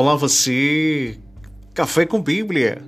Olá você, Café com Bíblia,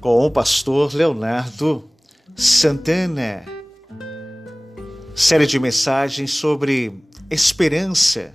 com o pastor Leonardo Santana. Série de mensagens sobre esperança.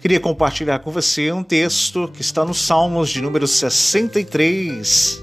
Queria compartilhar com você um texto que está no Salmos de número 63.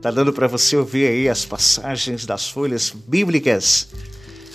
Tá dando para você ouvir aí as passagens das folhas bíblicas.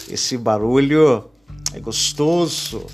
Esse barulho é gostoso.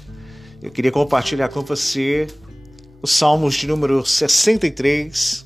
Eu queria compartilhar com você os Salmos de número 63,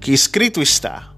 que escrito está: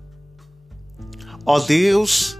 Ó Deus,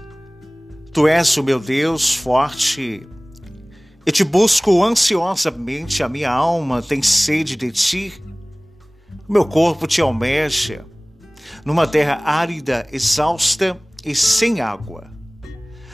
tu és o meu Deus forte, eu te busco ansiosamente, a minha alma tem sede de ti, o meu corpo te almeja, numa terra árida, exausta e sem água.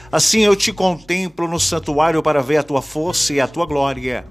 Assim eu te contemplo no santuário para ver a tua força e a tua glória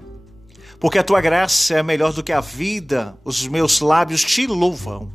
porque a tua graça é melhor do que a vida, os meus lábios te louvam.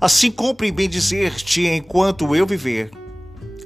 Assim cumpre bem dizer-te enquanto eu viver.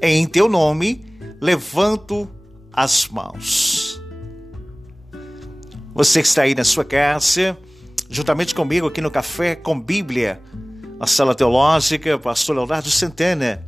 Em teu nome levanto as mãos. Você que está aí na sua casa, juntamente comigo aqui no Café com Bíblia, na sala teológica, pastor Leonardo Santana.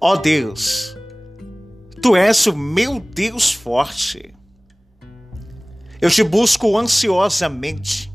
Ó oh Deus, tu és o meu Deus forte. Eu te busco ansiosamente.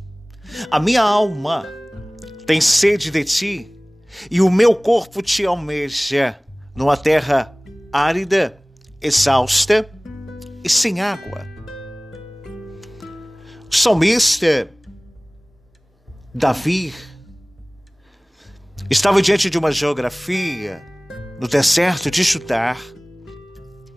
A minha alma tem sede de ti e o meu corpo te almeja numa terra árida, exausta e sem água. O salmista Davi estava diante de uma geografia no deserto de Chutar,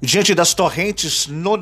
diante das torrentes no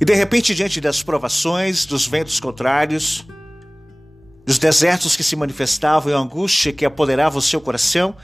e de repente, diante das provações, dos ventos contrários, dos desertos que se manifestavam e a angústia que apoderava o seu coração,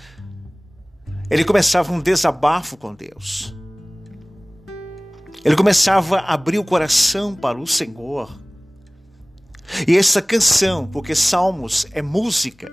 ele começava um desabafo com Deus. Ele começava a abrir o coração para o Senhor. E essa canção, porque Salmos é música,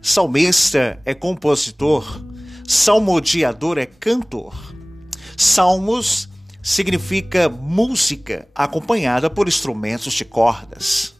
salmista é compositor, salmodiador é cantor. Salmos significa música acompanhada por instrumentos de cordas.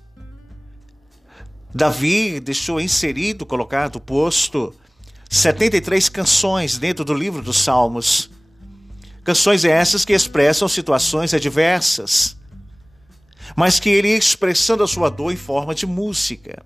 Davi deixou inserido, colocado, posto 73 canções dentro do livro dos Salmos. Canções essas que expressam situações adversas, mas que ele expressando a sua dor em forma de música.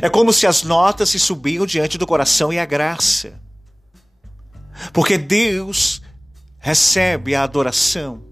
É como se as notas se subiam diante do coração e a graça. Porque Deus recebe a adoração.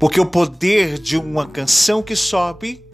Porque o poder de uma canção que sobe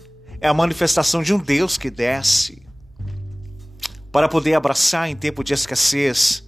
é a manifestação de um Deus que desce. Para poder abraçar em tempo de escassez,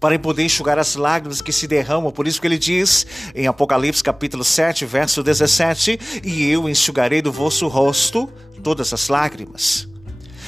para poder enxugar as lágrimas que se derramam. Por isso que ele diz em Apocalipse capítulo 7, verso 17: "E eu enxugarei do vosso rosto todas as lágrimas".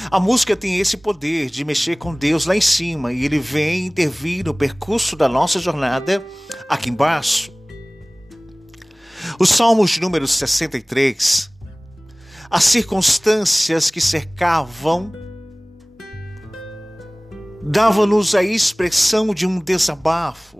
A música tem esse poder de mexer com Deus lá em cima e ele vem intervir no percurso da nossa jornada aqui embaixo. Os Salmos de número 63, as circunstâncias que cercavam davam-nos a expressão de um desabafo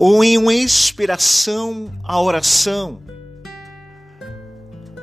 ou em uma inspiração à oração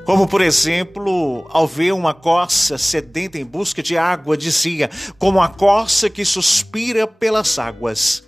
como, por exemplo, ao ver uma corça sedenta em busca de água, dizia: Como a corça que suspira pelas águas.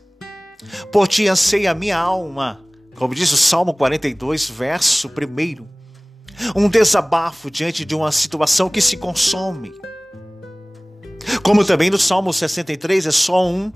Por ti anseia a minha alma, como diz o Salmo 42, verso 1. Um desabafo diante de uma situação que se consome. Como também no Salmo 63 é só um,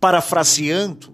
parafraseando.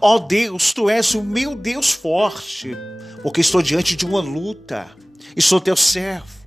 Ó oh Deus, tu és o meu Deus forte porque estou diante de uma luta e sou teu servo.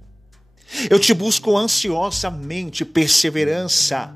Eu te busco ansiosamente perseverança,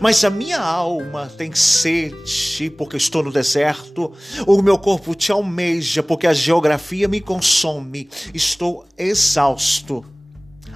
mas a minha alma tem sede, porque estou no deserto. O meu corpo te almeja, porque a geografia me consome. Estou exausto.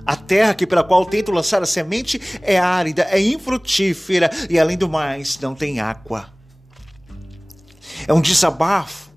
A terra que pela qual tento lançar a semente é árida, é infrutífera e, além do mais, não tem água. É um desabafo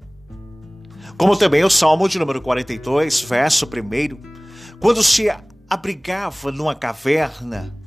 como também o Salmo de número 42, verso 1, quando se abrigava numa caverna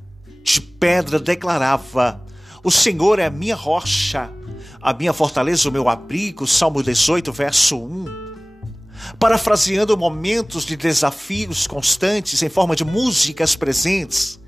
de pedra, declarava: O Senhor é a minha rocha, a minha fortaleza, o meu abrigo. Salmo 18, verso 1. Parafraseando momentos de desafios constantes em forma de músicas presentes,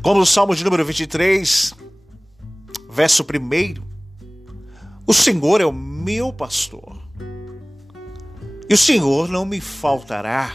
como o Salmo de número 23, verso 1. O Senhor é o meu pastor, e o Senhor não me faltará.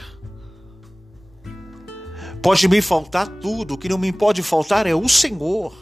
Pode me faltar tudo, o que não me pode faltar é o Senhor.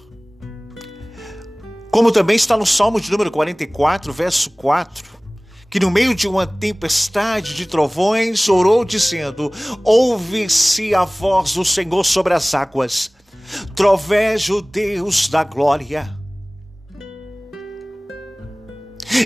Como também está no Salmo de número 44, verso 4, que no meio de uma tempestade de trovões orou dizendo: Ouve-se a voz do Senhor sobre as águas, troveja Deus da glória.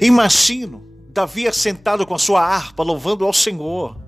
Imagino Davi sentado com a sua harpa louvando ao Senhor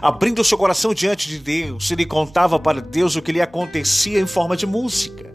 Abrindo seu coração diante de Deus, ele contava para Deus o que lhe acontecia em forma de música.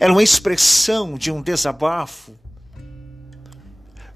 Era uma expressão de um desabafo,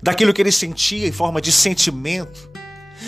daquilo que ele sentia em forma de sentimento,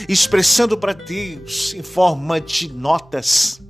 expressando para Deus em forma de notas.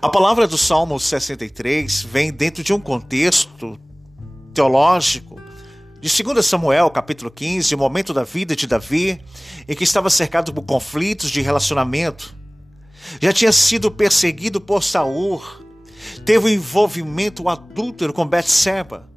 A palavra do Salmo 63 vem dentro de um contexto teológico de 2 Samuel, capítulo 15, o momento da vida de Davi, em que estava cercado por conflitos de relacionamento. Já tinha sido perseguido por Saul, teve um envolvimento adúltero com Betseba.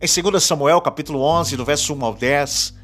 Em 2 Samuel, capítulo 11, do verso 1 ao 10,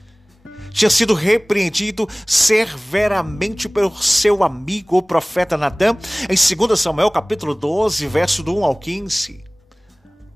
tinha sido repreendido severamente pelo seu amigo, o profeta Nadã, em 2 Samuel, capítulo 12, verso do 1 ao 15.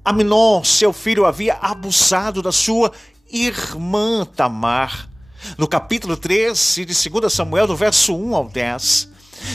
Aminon, seu filho, havia abusado da sua irmã Tamar. No capítulo 13 de 2 Samuel, do verso 1 ao 10.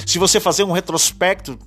Se você fazer um retrospecto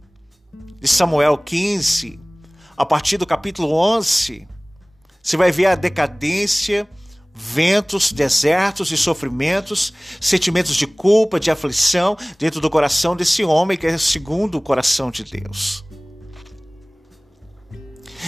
de Samuel 15, a partir do capítulo 11, você vai ver a decadência, ventos, desertos e sofrimentos, sentimentos de culpa, de aflição dentro do coração desse homem que é segundo o coração de Deus.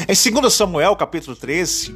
Em 2 Samuel, capítulo 13,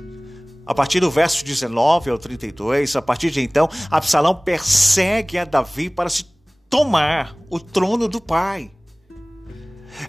a partir do verso 19 ao 32, a partir de então, Absalão persegue a Davi para se tomar o trono do pai.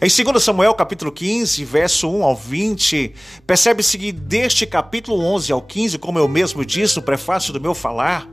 Em 2 Samuel capítulo 15, verso 1 ao 20, percebe-se que deste capítulo 11 ao 15, como eu mesmo disse no prefácio do meu falar,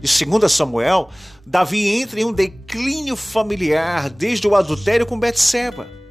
de 2 Samuel, Davi entra em um declínio familiar desde o adultério com Betseba.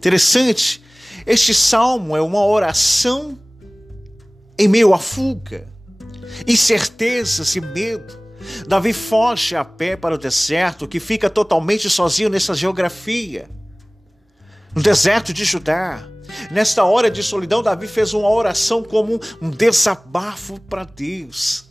Interessante, este salmo é uma oração em meio à fuga, incertezas e medo. Davi foge a pé para o deserto, que fica totalmente sozinho nessa geografia. No deserto de Judá, nesta hora de solidão, Davi fez uma oração como um desabafo para Deus.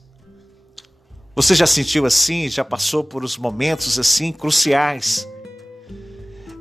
Você já sentiu assim, já passou por os momentos assim cruciais?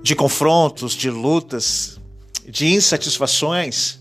De confrontos, de lutas, de insatisfações,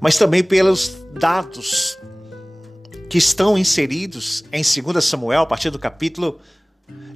mas também pelos dados que estão inseridos em 2 Samuel, a partir do capítulo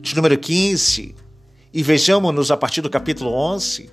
de número 15, e vejamos-nos a partir do capítulo 11.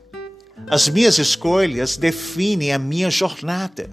As minhas escolhas definem a minha jornada.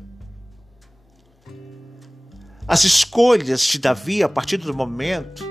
As escolhas de Davi, a partir do momento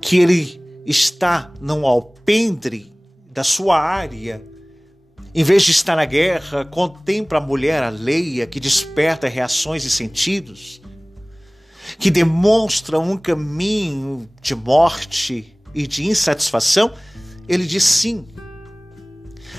que ele está no alpendre da sua área, em vez de estar na guerra, contempla a mulher alheia que desperta reações e sentidos, que demonstra um caminho de morte e de insatisfação, ele diz sim.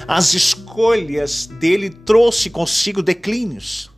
As escolhas dele trouxe consigo declínios.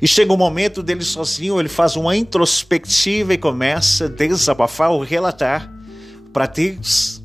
E chega um momento dele sozinho, ele faz uma introspectiva e começa a desabafar ou relatar para Deus.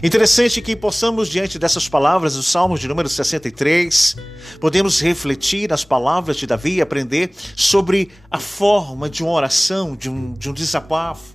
Interessante que possamos, diante dessas palavras do Salmo de número 63, podemos refletir nas palavras de Davi e aprender sobre a forma de uma oração, de um, de um desabafo.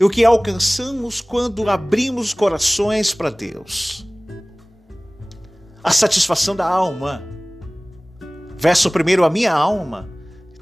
E o que alcançamos quando abrimos corações para Deus. A satisfação da alma. Verso primeiro, a minha alma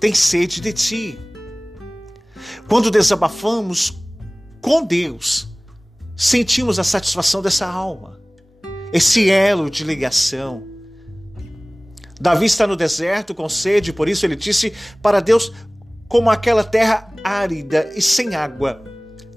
tem sede de ti. Quando desabafamos com Deus, sentimos a satisfação dessa alma, esse elo de ligação. Davi está no deserto com sede, por isso ele disse para Deus: como aquela terra árida e sem água,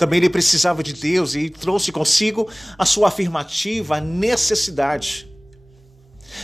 Também ele precisava de Deus e trouxe consigo a sua afirmativa, a necessidade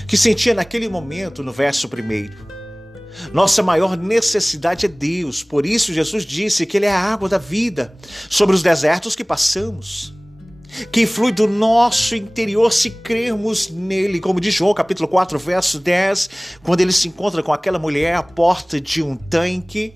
que sentia naquele momento, no verso primeiro. Nossa maior necessidade é Deus, por isso Jesus disse que Ele é a água da vida sobre os desertos que passamos, que flui do nosso interior se crermos nele, como diz João capítulo 4, verso 10, quando ele se encontra com aquela mulher à porta de um tanque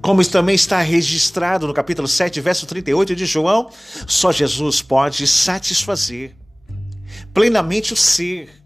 como também está registrado no capítulo 7, verso 38 de João, só Jesus pode satisfazer plenamente o ser.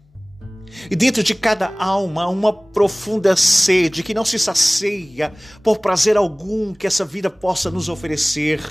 E dentro de cada alma uma profunda sede que não se sacia por prazer algum que essa vida possa nos oferecer.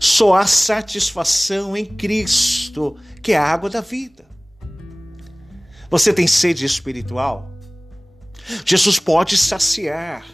Só há satisfação em Cristo, que é a água da vida. Você tem sede espiritual? Jesus pode saciar.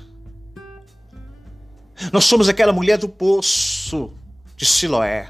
Nós somos aquela mulher do poço de Siloé,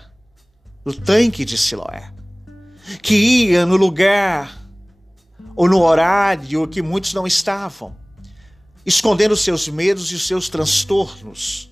do tanque de Siloé, que ia no lugar ou no horário que muitos não estavam, escondendo seus medos e seus transtornos.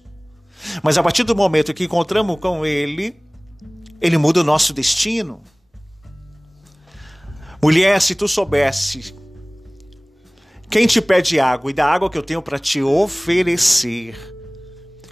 Mas a partir do momento que encontramos com Ele, Ele muda o nosso destino. Mulher, se tu soubesse quem te pede água e da água que eu tenho para te oferecer,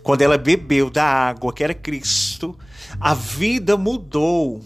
quando ela bebeu da água que era Cristo, a vida mudou.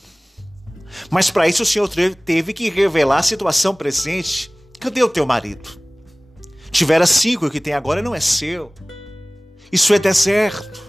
Mas para isso o Senhor teve que revelar a situação presente. Cadê o teu marido? Tivera cinco, o que tem agora não é seu. Isso é deserto.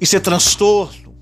Isso é transtorno.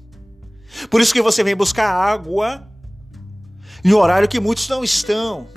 Por isso que você vem buscar água em horário que muitos não estão.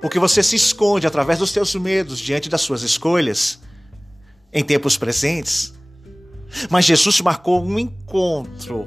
Porque você se esconde através dos teus medos diante das suas escolhas em tempos presentes. Mas Jesus marcou um encontro.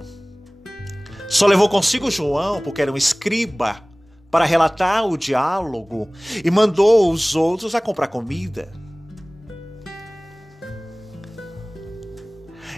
Só levou consigo João, porque era um escriba, para relatar o diálogo e mandou os outros a comprar comida.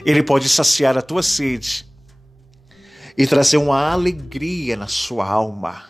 Ele pode saciar a tua sede e trazer uma alegria na sua alma.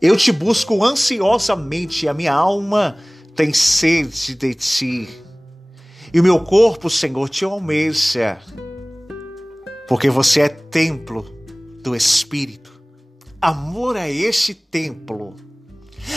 Eu te busco ansiosamente, a minha alma tem sede de ti. E o meu corpo, Senhor, te almeja, porque você é templo do Espírito. Amor a este templo.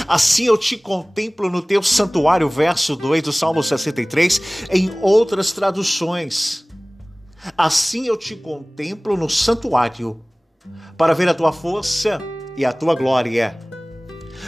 Assim eu te contemplo no teu santuário, verso 2 do Salmo 63, em outras traduções. Assim eu te contemplo no santuário, para ver a tua força e a tua glória.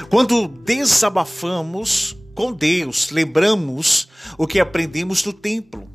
Quando desabafamos com Deus, lembramos o que aprendemos no templo.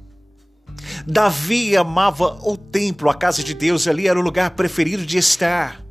Davi amava o templo, a casa de Deus, ali era o lugar preferido de estar.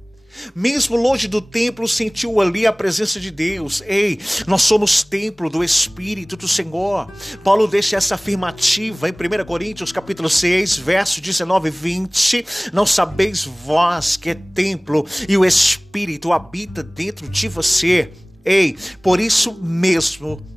Mesmo longe do templo, sentiu ali a presença de Deus. Ei, nós somos templo do Espírito do Senhor. Paulo deixa essa afirmativa em 1 Coríntios capítulo 6, verso 19 e 20. Não sabeis vós que é templo e o Espírito habita dentro de você. Ei, por isso mesmo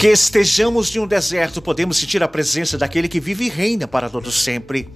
que estejamos de um deserto, podemos sentir a presença daquele que vive e reina para todo sempre.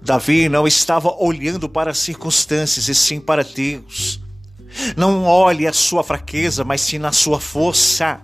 Davi não estava olhando para as circunstâncias, e sim para Deus. Não olhe a sua fraqueza, mas sim na sua força.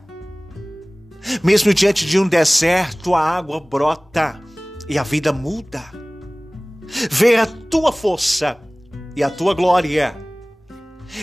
Mesmo diante de um deserto, a água brota e a vida muda. Vê a tua força e a tua glória.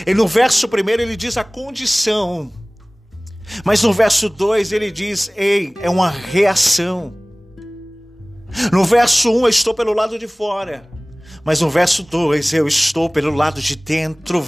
E no verso primeiro ele diz a condição mas no verso 2 ele diz: Ei, é uma reação. No verso 1 um, eu estou pelo lado de fora. Mas no verso 2 eu estou pelo lado de dentro.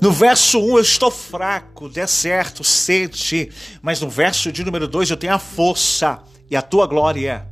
No verso 1 um, eu estou fraco, deserto, sede. Mas no verso de número 2 eu tenho a força e a tua glória.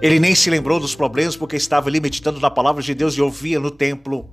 Ele nem se lembrou dos problemas porque estava ali meditando na palavra de Deus e ouvia no templo.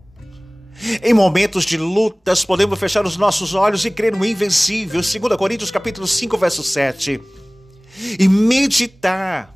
Em momentos de lutas, podemos fechar os nossos olhos e crer no invencível. 2 Coríntios capítulo 5, verso 7. E meditar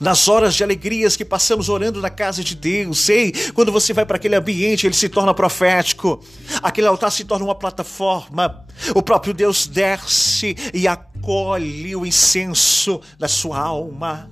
nas horas de alegrias que passamos orando na casa de Deus. Sei, quando você vai para aquele ambiente, ele se torna profético. Aquele altar se torna uma plataforma. O próprio Deus desce e acolhe o incenso da sua alma.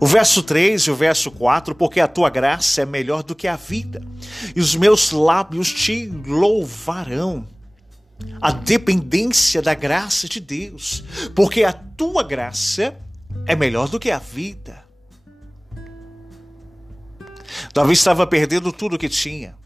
O verso 3 e o verso 4, porque a tua graça é melhor do que a vida, e os meus lábios te louvarão. a dependência da graça de Deus, porque a tua graça é melhor do que a vida. Davi estava perdendo tudo o que tinha.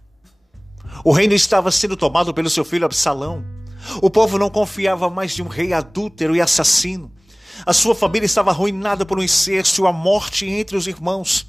O reino estava sendo tomado pelo seu filho Absalão. O povo não confiava mais de um rei adúltero e assassino. A sua família estava arruinada por um incesto a morte entre os irmãos.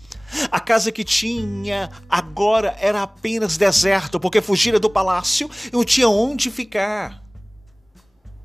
A casa que tinha agora era apenas deserto, porque fugira do palácio e não tinha onde ficar.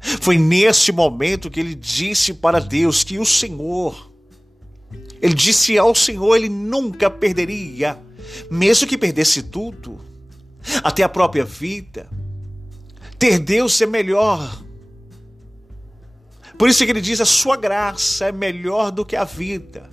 Foi nesse momento que ele disse para Deus que o Senhor, ele disse ao Senhor, ele nunca perderia, mesmo que perdesse tudo, até a própria vida. Ter Deus é melhor. Por isso que ele diz: a sua graça é melhor do que a vida.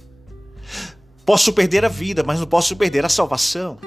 Posso perder a vida, mas não posso perder a salvação.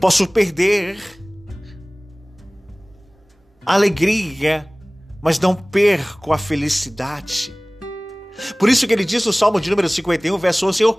Posso perder a alegria, mas não perco a felicidade. Por isso que ele diz no Salmo de número 51, verso 11, Senhor,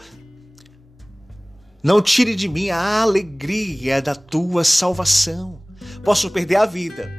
não tire de mim a alegria da tua salvação. Posso perder a vida,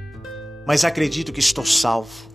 mas acredito que estou salvo.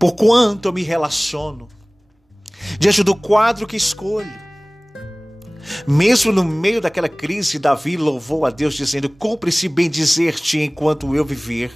Por quanto eu me relaciono diante do quadro que escolho. Mesmo no meio daquela crise, Davi louvou a Deus, dizendo: Cumpre-se bem dizer-te enquanto eu viver.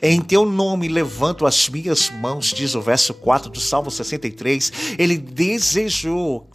Em teu nome levanto as minhas mãos, diz o verso 4 do Salmo 63. Ele desejou,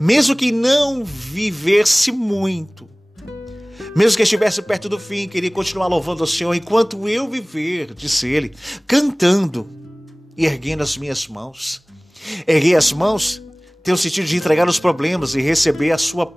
mesmo que não vivesse muito, mesmo que estivesse perto do fim, queria continuar louvando o Senhor enquanto eu viver, disse ele, cantando erguendo as minhas mãos. Erguer as mãos tem o sentido de entregar os problemas e receber a sua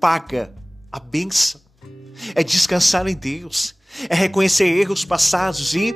paga, a benção. É descansar em Deus, é reconhecer erros passados e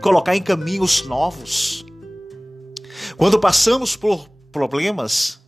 colocar em caminhos novos. Quando passamos por problemas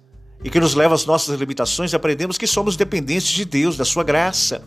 e que nos leva às nossas limitações, aprendemos que somos dependentes de Deus, da sua graça.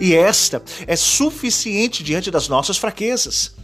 E esta é suficiente diante das nossas fraquezas.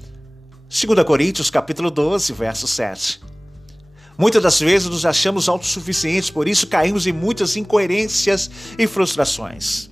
2 Coríntios capítulo 12, verso 7. Muitas das vezes nos achamos autossuficientes, por isso caímos em muitas incoerências e frustrações.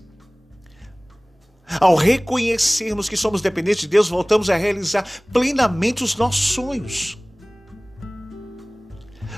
Ao reconhecermos que somos dependentes de Deus, voltamos a realizar plenamente os nossos sonhos.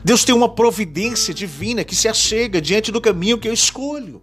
Deus tem uma providência divina que se achega diante do caminho que eu escolho.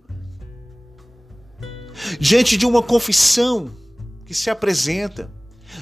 Diante de uma confissão que se apresenta,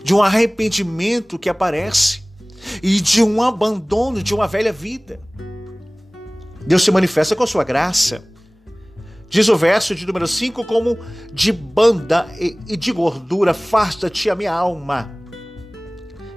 de um arrependimento que aparece e de um abandono de uma velha vida. Deus se manifesta com a sua graça. Diz o verso de número 5: como de banda e de gordura, afasta-te a minha alma.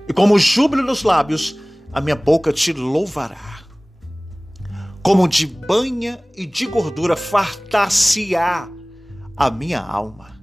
E como júbilo nos lábios, a minha boca te louvará. Como de banha e de gordura, fartar-se-á a minha alma.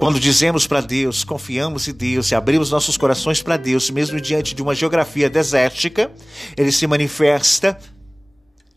Quando dizemos para Deus, confiamos em Deus e abrimos nossos corações para Deus, mesmo diante de uma geografia desértica, ele se manifesta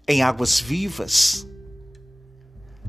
em águas vivas.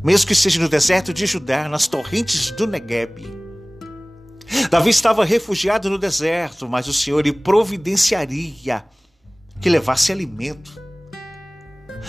Mesmo que seja no deserto de Judá, nas torrentes do Negueb. Davi estava refugiado no deserto, mas o Senhor lhe providenciaria que levasse alimento.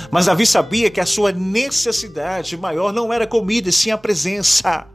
Mas Davi sabia que a sua necessidade maior não era comida, e sim a presença.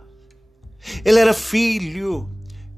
Ele era filho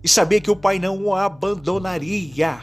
e sabia que o pai não o abandonaria.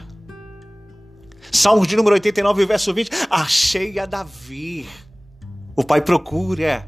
Salmos de número 89, verso 20. Achei a Davi. O pai procura.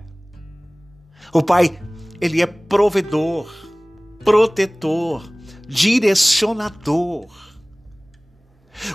O pai, ele é provedor, protetor, direcionador.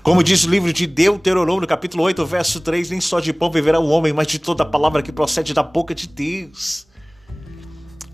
Como diz o livro de Deuteronômio, no capítulo 8, verso 3, nem só de pão viverá o homem, mas de toda palavra que procede da boca de Deus.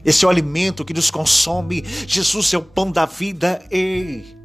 Esse é o alimento que nos consome. Jesus é o pão da vida. Ei,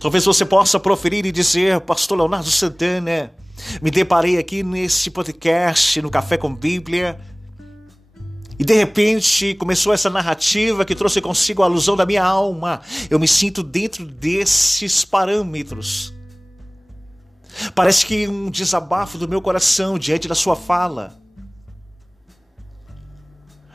talvez você possa proferir e dizer, Pastor Leonardo Santana, me deparei aqui nesse podcast, no Café com Bíblia, e de repente começou essa narrativa que trouxe consigo a alusão da minha alma. Eu me sinto dentro desses parâmetros. Parece que um desabafo do meu coração diante da sua fala.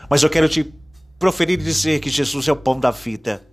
Mas eu quero te proferir e dizer que Jesus é o pão da vida.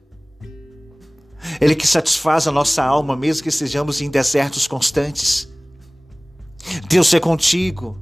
Ele que satisfaz a nossa alma, mesmo que estejamos em desertos constantes. Deus é contigo,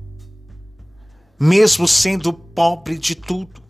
mesmo sendo pobre de tudo.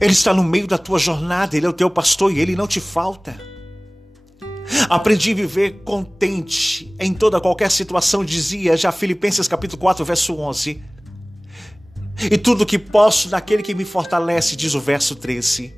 Ele está no meio da tua jornada, Ele é o teu pastor e Ele não te falta. Aprendi a viver contente em toda qualquer situação, dizia já Filipenses capítulo 4, verso 11. E tudo que posso naquele que me fortalece, diz o verso 13.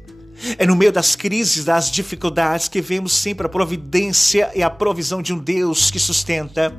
É no meio das crises, das dificuldades que vemos sempre a providência e a provisão de um Deus que sustenta,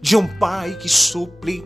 de um Pai que supre.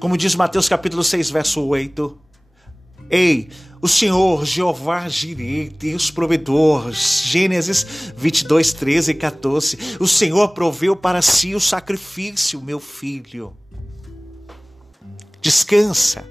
Como diz Mateus capítulo 6, verso 8. Ei, o Senhor Jeová Jireh, Deus provedor, Gênesis 22, 13 e 14. O Senhor proveu para si o sacrifício, meu filho. Descansa.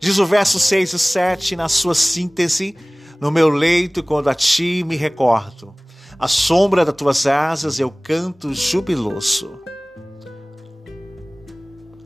Diz o verso 6 e 7 na sua síntese: No meu leito, quando a ti me recordo, a sombra das tuas asas eu canto jubiloso.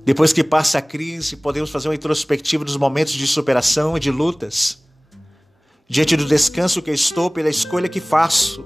Depois que passa a crise, podemos fazer uma introspectiva dos momentos de superação e de lutas. Diante do descanso que estou pela escolha que faço.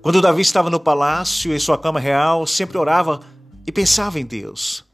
Quando Davi estava no palácio, em sua cama real, sempre orava e pensava em Deus.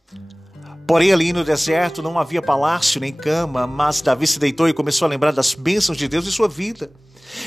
Porém, ali no deserto não havia palácio nem cama, mas Davi se deitou e começou a lembrar das bênçãos de Deus em sua vida.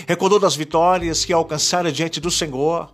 Recordou das vitórias que alcançara diante do Senhor.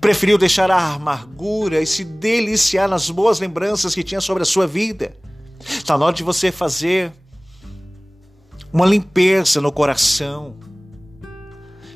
Preferiu deixar a amargura e se deliciar nas boas lembranças que tinha sobre a sua vida. Está na hora de você fazer uma limpeza no coração.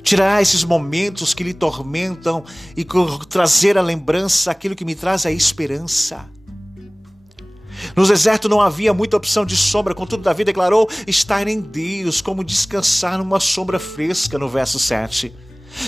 Tirar esses momentos que lhe tormentam e trazer a lembrança aquilo que me traz a esperança. No deserto não havia muita opção de sombra, contudo, Davi declarou estar em Deus, como descansar numa sombra fresca, no verso 7.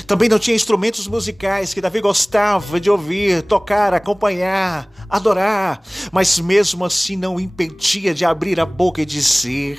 Também não tinha instrumentos musicais que Davi gostava de ouvir, tocar, acompanhar, adorar, mas mesmo assim não impedia de abrir a boca e dizer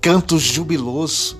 canto jubiloso.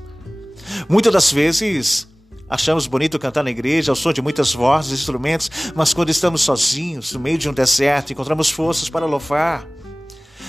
Muitas das vezes achamos bonito cantar na igreja ao som de muitas vozes, instrumentos, mas quando estamos sozinhos, no meio de um deserto, encontramos forças para louvar.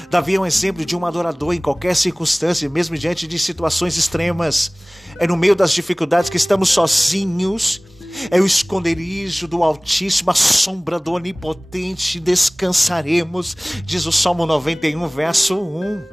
Davi é um exemplo de um adorador em qualquer circunstância, mesmo diante de situações extremas. É no meio das dificuldades que estamos sozinhos. É o esconderijo do Altíssimo, a sombra do Onipotente, descansaremos, diz o Salmo 91, verso 1.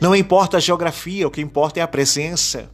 Não importa a geografia, o que importa é a presença.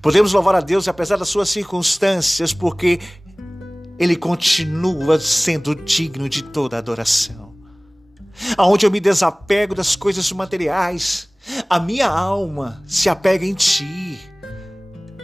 Podemos louvar a Deus apesar das suas circunstâncias, porque Ele continua sendo digno de toda adoração aonde eu me desapego das coisas materiais. A minha alma se apega em ti,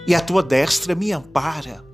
e a tua destra me ampara.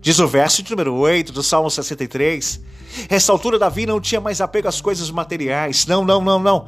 Diz o verso de número 8 do Salmo 63. Essa altura, Davi não tinha mais apego às coisas materiais. Não, não, não, não.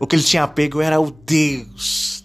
O que ele tinha apego era ao Deus,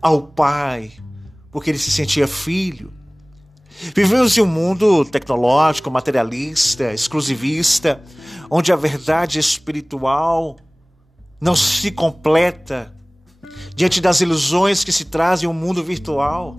ao Pai, porque ele se sentia filho. Vivemos em um mundo tecnológico, materialista, exclusivista, onde a verdade espiritual não se completa diante das ilusões que se trazem um mundo virtual.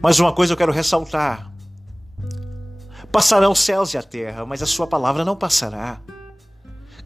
Mas uma coisa eu quero ressaltar: passarão os céus e a terra, mas a sua palavra não passará.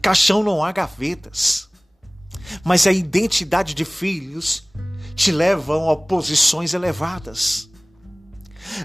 Caixão não há gavetas, mas a identidade de filhos te levam a posições elevadas.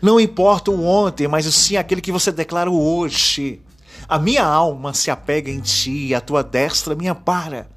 Não importa o ontem, mas sim aquele que você declara hoje. A minha alma se apega em ti, a tua destra me ampara.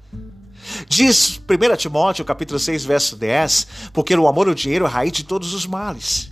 Diz 1 Timóteo capítulo 6, verso 10, porque o amor ao dinheiro é a raiz de todos os males.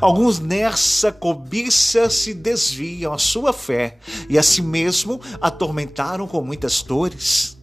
Alguns nessa cobiça se desviam a sua fé e a si mesmo atormentaram com muitas dores.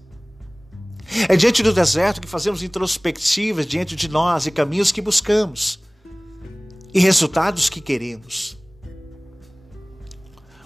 É diante do deserto que fazemos introspectivas diante de nós e caminhos que buscamos e resultados que queremos.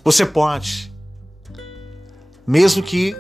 Você pode, mesmo que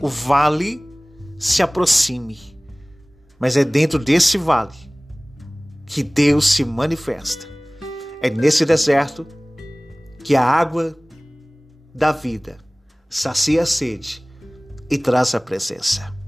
o vale se aproxime, mas é dentro desse vale que Deus se manifesta. É nesse deserto que a água da vida sacia a sede e traz a presença.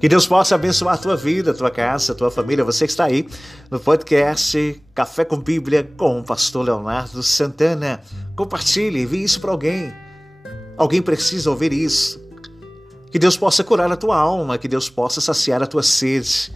Que Deus possa abençoar a tua vida, a tua casa, a tua família, você que está aí no podcast Café com Bíblia com o pastor Leonardo Santana. Compartilhe, envie isso para alguém. Alguém precisa ouvir isso. Que Deus possa curar a tua alma, que Deus possa saciar a tua sede.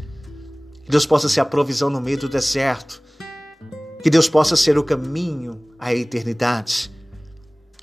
Que Deus possa ser a provisão no meio do deserto. Que Deus possa ser o caminho à eternidade.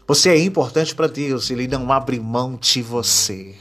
Você é importante para Deus, Ele não abre mão de você.